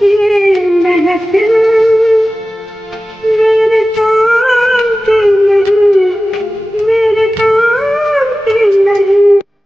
You man, I feel